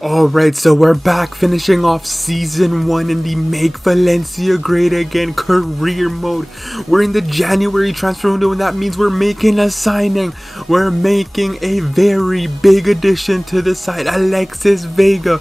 Alright, so we're back finishing off season 1 in the Make Valencia Great Again career mode. We're in the January transfer window and that means we're making a signing. We're making a very big addition to the side. Alexis Vega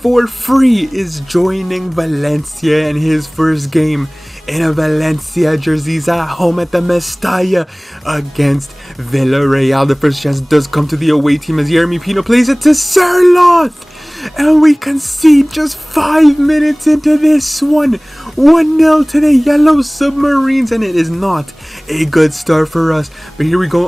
for free is joining Valencia in his first game in a Valencia jerseys at home at the Mestalla against Villarreal. The first chance does come to the away team as Yeremy Pino plays it to Sørloth. And we concede just five minutes into this one. 1-0 to the Yellow Submarines. And it is not a good start for us. But here we go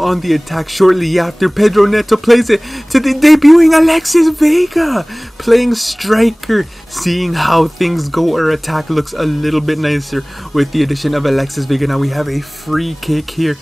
on the attack shortly after Pedro Neto plays it to the debuting Alexis Vega. Playing striker. Seeing how things go, our attack looks a little bit nicer with the addition of Alexis Vega. Now we have a free kick here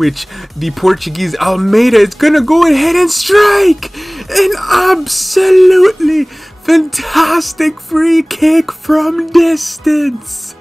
which the Portuguese Almeida is gonna go ahead and strike an absolutely fantastic free kick from distance.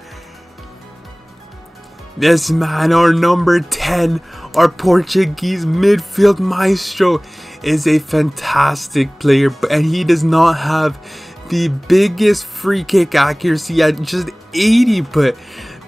This man, our number 10, our Portuguese midfield maestro, is a fantastic player, and he does not have the biggest free kick accuracy at just 80, but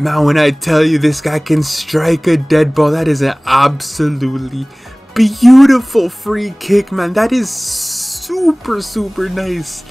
Man, when I tell you this guy can strike a dead ball, that is an absolutely beautiful free kick, man. That is super, super nice.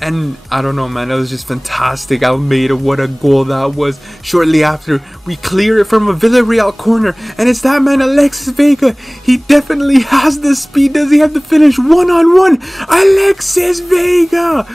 And I don't know, man, that was just fantastic. Almeida, what a goal that was. Shortly after, we clear it from a Villarreal corner. And it's that man, Alexis Vega. He definitely has the speed. Does he have the finish one on one? Alexis Vega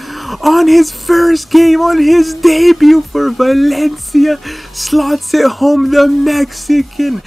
on his first game, on his debut for Valencia, slots it home. The Mexican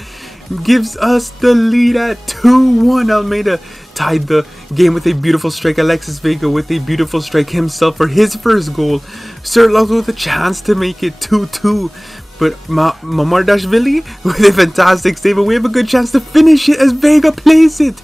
gives us the lead at 2-1. Almeida tied the game with a beautiful strike. Alexis Vega with a beautiful strike himself for his first goal. Sørloth with a chance to make it 2-2. But Ma Mamardashvili with a fantastic save. But we have a good chance to finish it as Vega plays it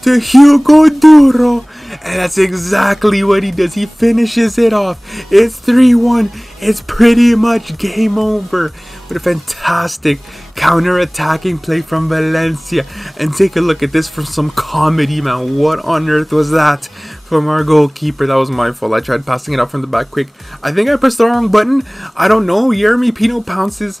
to Hugo Duro. And that's exactly what he does. He finishes it off. It's 3-1. It's pretty much game over. With a fantastic counter-attacking play from Valencia. And take a look at this for some comedy, man. What on earth was that from our goalkeeper? That was my fault. I tried passing it out from the back quick. I think I pressed the wrong button. I don't know. Yeremy Pino pounces.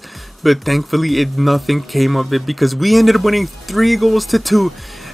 But thankfully, it nothing came of it because we ended up winning 3 goals to 2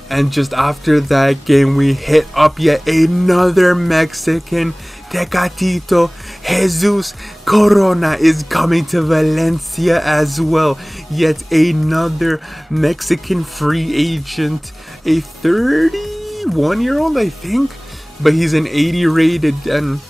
and just after that game, we hit up yet another Mexican. Tecatito Jesus Corona is coming to Valencia as well. Yet another Mexican free agent. A 31 year old, I think. But he's an 80 rated and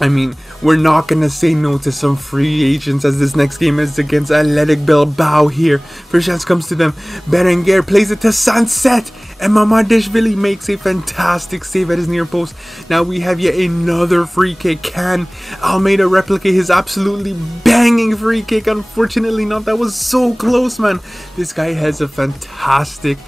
I mean, we're not going to say no to some free agents as this next game is against Athletic Bilbao here. First chance comes to them. Berenguer plays it to Sancet. And Mamardashvili makes a fantastic save at his near post. Now we have yet another free kick. Can Almeida replicate his absolutely banging free kick? Unfortunately not. That was so close, man. This guy has a fantastic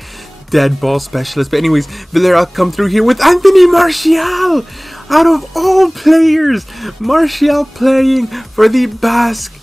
dead ball specialist. But anyways, Villarreal come through here with Anthony Martial out of all players, Martial playing for the Basque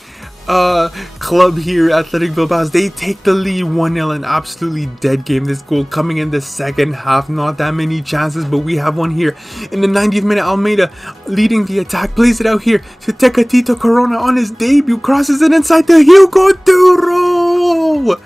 uh, club here, Athletic Bilbao. They take the lead 1-0, an absolutely dead game. This goal coming in the second half. Not that many chances, but we have one here. In the 90th minute, Almeida leading the attack. Plays it out here to Tecatito Corona on his debut. Crosses it inside to Hugo Duro.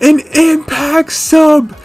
An impact sub.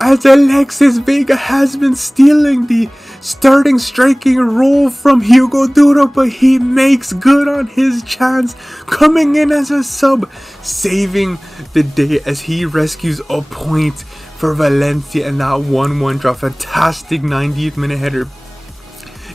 As Alexis Vega has been stealing the starting striking role from Hugo Duro, but he makes good on his chance, coming in as a sub, saving the day as he rescues a point for Valencia in that 1-1 draw. Fantastic 90th minute header.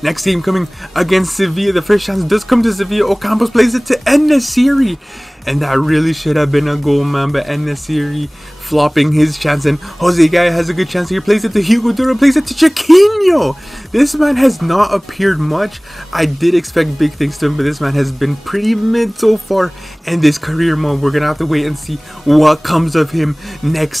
Next game coming against Sevilla. The first chance does come to Sevilla. Ocampos plays it to En-Nesyri. And that really should have been a goal, man. But En-Nesyri flopping his chance. And Jose Gaya has a good chance here. Plays it to Hugo Duro. Plays it to Chiquinho. This man has not appeared much. I did expect big things to him. But this man has been pretty mid so far in this career mode. We're to have to wait and see what comes of him next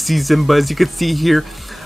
season. But as you can see here,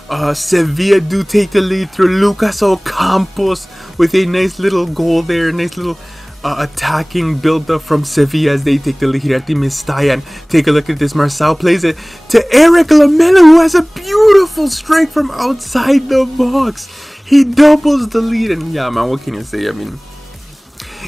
uh, Sevilla do take the lead through Lucas Ocampos with a nice little goal there. Nice little uh, attacking build-up from Sevilla as they take the lead here at the Mestalla. And take a look at this. Marcel plays it to Erik Lamela who has a beautiful strike from outside the box. He doubles the lead, and yeah, man, what can you say? I mean,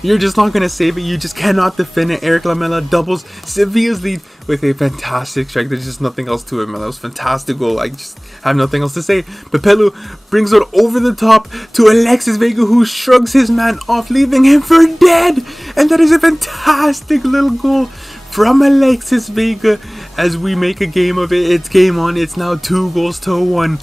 you're just not going to save it. You just cannot defend it. Erik Lamela doubles Sevilla's lead with a fantastic strike. There's just nothing else to it, man. That was fantastic goal. I just have nothing else to say. Pepelu brings it over the top to Alexis Vega, who shrugs his man off, leaving him for dead. And that is a fantastic little goal from Alexis Vega as we make a game of it. It's game on. It's now two goals to one.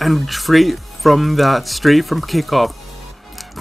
And straight from that, straight from kickoff,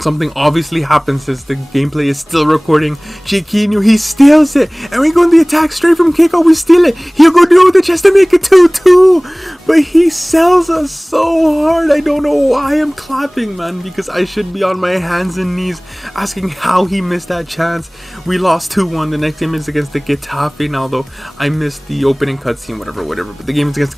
Something obviously happens as the gameplay is still recording. Chiquinho, he steals it. And we go in the attack straight from kickoff. We steal it. He'll go do the chest to make it 2-2. But he sells us so hard. I don't know why I'm clapping, man. Because I should be on my hands and knees asking how he missed that chance. We lost 2-1. The next game is against the Getafe now, though. I missed the opening cutscene, whatever, whatever. But the game is against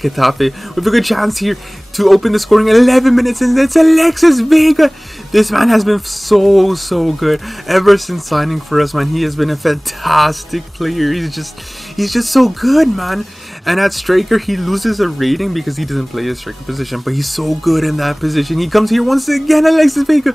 the Getafe. We have a good chance here to open the scoring 11 minutes. And it's Alexis Vega. This man has been so, so good. Ever since signing for us, man, he has been a fantastic player. He's just, he's just so good, man. And at striker, he loses a rating because he doesn't play his striker position, but he's so good in that position. He comes here once again, Alexis Vega,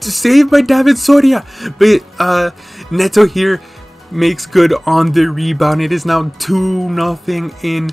saved by David Soria. But uh, Neto here makes good on the rebound. It is now 2 nothing in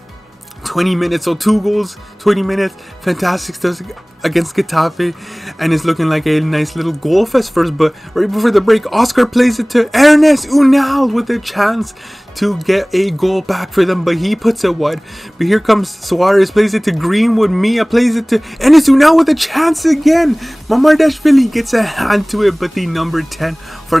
20 minutes, so two goals, 20 minutes. Fantastic stuff against Getafe and it's looking like a nice little goal fest first but right before the break Oscar plays it to Enes Unal with a chance to get a goal back for them, but he puts it wide. But here comes Suarez, plays it to Greenwood. Mia plays it to Enisu now with a chance again. Mamardashvili gets a hand to it, but the number 10 for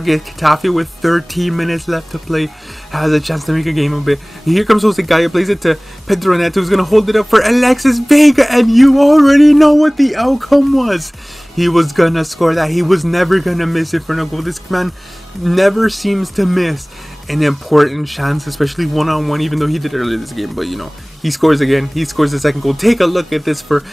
Getafe with 13 minutes left to play has a chance to make a game of it. Here comes Jose Gaya, plays it to Pedro Neto, who's going to hold it up for Alexis Vega, and you already know what the outcome was. He was gonna score that. He was never gonna miss it for no goal. This man never seems to miss an important chance, especially one on one, even though he did earlier this game. But you know, he scores again. He scores the second goal. Take a look at this for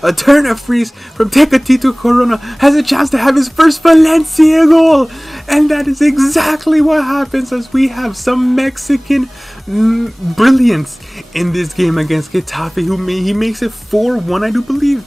a turn of freeze from Tecatito Corona. Has a chance to have his first Valencia goal. And that is exactly what happens as we have some Mexican mm, brilliance in this game against Getafe, who may, he makes it 4-1, I do believe.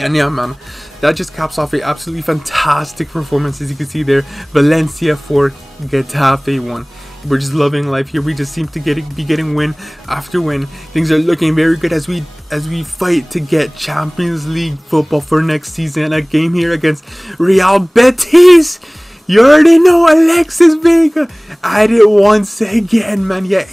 And yeah, man, that just caps off a absolutely fantastic performance, as you can see there. Valencia for Getafe 1 we're just loving life here. We just seem to get be getting win after win. Things are looking very good as we as we fight to get Champions League football for next season. A game here against Real Betis. You already know Alexis Vega. I did once again, man. Yet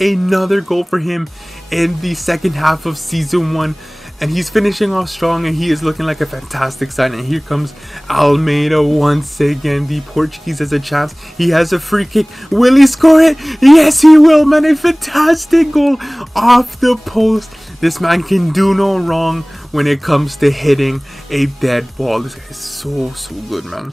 another goal for him in the second half of season one and he's finishing off strong and he is looking like a fantastic sign. And here comes Almeida once again. The Portuguese has a chance. He has a free kick. Will he score it? Yes he will man. A fantastic goal off the post. This man can do no wrong when it comes to hitting a dead ball. This guy is so so good man.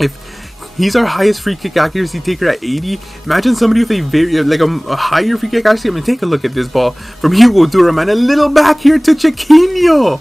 If He's our highest free kick accuracy taker at 80. Imagine somebody with a very like a, a higher free kick accuracy. I mean, take a look at this ball from Hugo Duro and a little back here to Chiquinho,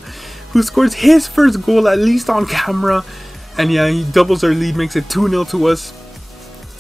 who scores his first goal at least on camera. And yeah, he doubles our lead, makes it 2-0 to us.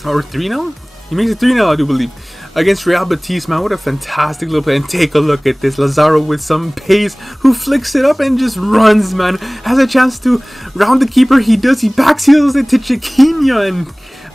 Or 3-0? He makes it 3-0, I do believe against Real Betis, man. What a fantastic little play. And take a look at this. Lazaro with some pace, who flicks it up and just runs, man. Has a chance to round the keeper. He does. He backseals it to Chiquinho. And,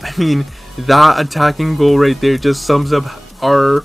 I mean, that attacking goal right there just sums up our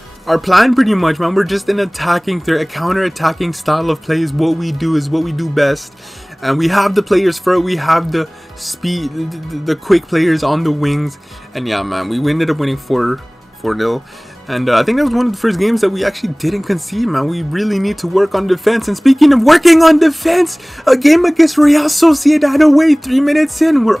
our plan pretty much man we're just an attacking threat a counter-attacking style of play is what we do is what we do best and we have the players for it we have the speed the, the, the quick players on the wings and yeah man we ended up winning 4 4-0. And uh, I think that was one of the first games that we actually didn't concede, man. We really need to work on defense. And speaking of working on defense, a game against Real Sociedad away, three minutes in, we're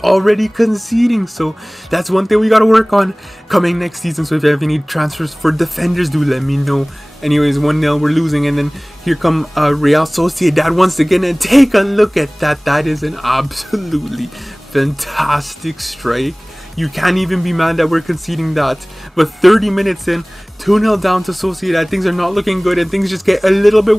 already conceding. So that's one thing we got to work on coming next season. So if you have any transfers for defenders, do let me know. Anyways, 1-0, we're losing. And then here come uh, Real Sociedad once again. And take a look at that. That is an absolutely fantastic strike. You can't even be mad that we're conceding that. But 30 minutes in, 2-0 down to Sociedad. Things are not looking good and things just get a little bit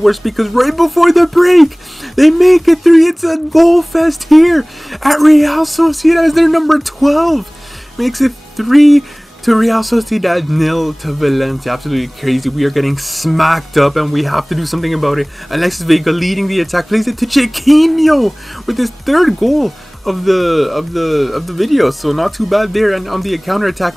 worse because right before the break, they make it three. It's a goal fest here at Real Sociedad as their number 12. Makes it 3 to Real Sociedad nil to Valencia. Absolutely crazy. We are getting smacked up and we have to do something about it. Alexis Vega leading the attack plays it to Chiquinho with his third goal of the of the of the video so not too bad there and on the counter attack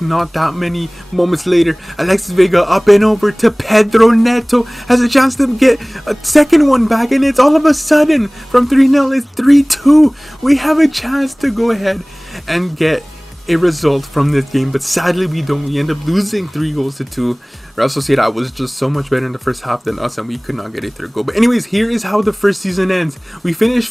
not that many moments later Alexis Vega up and over to Pedro Neto has a chance to get a second one back and it's all of a sudden from 3-0 it's 3-2 we have a chance to go ahead and get a result from this game, but sadly we don't. We end up losing three goals to two. Real Sociedad was just so much better in the first half than us, and we could not get a third goal. But anyways, here is how the first season ends. We finished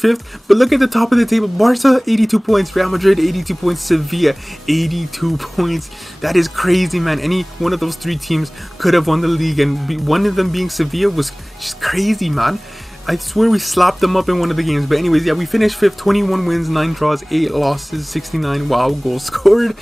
fifth, but look at the top of the table. Barca 82 points, Real Madrid 82 points, Sevilla 82 points. That is crazy, man. Any one of those three teams could have won the league, and one of them being Sevilla was just crazy, man. I swear we slapped them up in one of the games. But anyways, yeah, we finished fifth, 21 wins, 9 draws, 8 losses, 69 wow goals scored,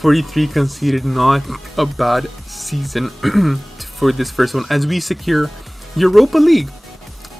43 conceded. Not a bad season for this first one as we secure Europa League.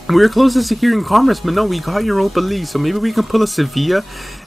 We were close to securing Commerce, but no, we got Europa League. So maybe we can pull a Sevilla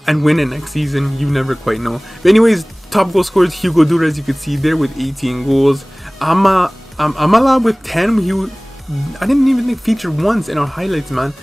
and win it next season. You never quite know. But anyways, top goal scorers Hugo Duro, as you can see there with 18 goals. Ama um, Amala with 10. He I didn't even think feature once in our highlights, man.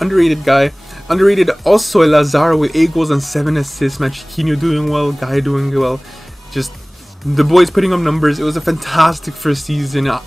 Underrated guy. Underrated also Lazaro with 8 goals and 7 assists, man. Chiquinho doing well, Guy doing well. Just the boys putting up numbers. It was a fantastic first season. Uh,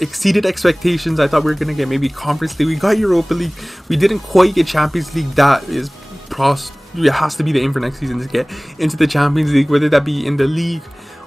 exceeded expectations. I thought we were going to get maybe Conference League. We got Europa League. We didn't quite get Champions League. That is pros. It has to be the aim for next season to get into the Champions League, whether that be in the league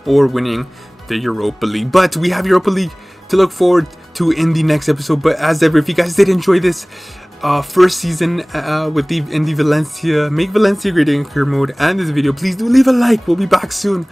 or winning the Europa League. But we have Europa League to look forward to in the next episode. But as ever, if you guys did enjoy this uh, first season uh, with the in the Valencia, make Valencia great in career mode, and this video, please do leave a like. We'll be back soon,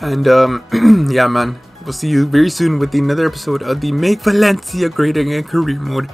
and um, yeah, man, we'll see you very soon with another episode of the Make Valencia Great Again career mode.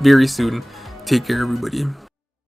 Very soon. Take care, everybody.